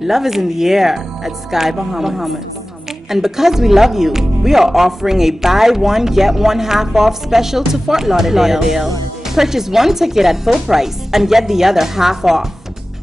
Love is in the air at Sky Bahamas. And because we love you, we are offering a buy one, get one half off special to Fort Lauderdale. Purchase one ticket at full price and get the other half off.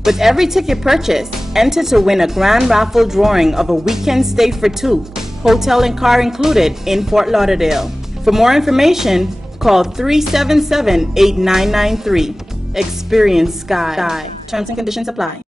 With every ticket purchased, enter to win a grand raffle drawing of a weekend stay for two, hotel and car included, in Fort Lauderdale. For more information, call 377 8993. Experience Sky. Terms and conditions apply.